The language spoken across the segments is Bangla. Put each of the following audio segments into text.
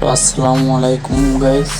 তো আসসালামু আলাইকুম গাইস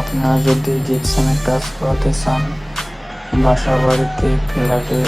আপনারা যদি জিপসামে কাজ করাতে চান, বাসা বাড়িতে ফ্ল্যাটে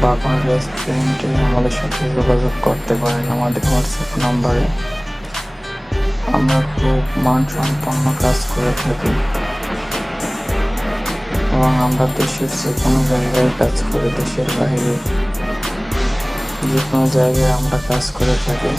বা কোনো রেস্টুরেন্টে আমাদের সাথে যোগাযোগ করতে পারেন, আমাদের হোয়াটসঅ্যাপ নাম্বারে আমরা খুব মানসম্পন্ন কাজ করে থাকি। এবং আমরা দেশের যে কোনো জায়গায় কাজ করে, দেশের বাইরে যে কোনো জায়গায় আমরা কাজ করে থাকি।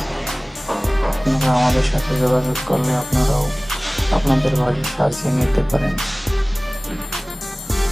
আপনারা আমাদের সাথে যোগাযোগ করলে আপনারাও আপনাদের বাড়ির সাজিয়ে নিতে পারেন।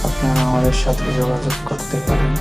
আপনারা আমাদের সাথে যোগাযোগ করতে পারেন।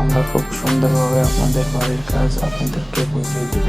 আমরা খুব সুন্দরভাবে আপনাদের বাড়ির কাজ আপনাদেরকে বুঝিয়ে দেব।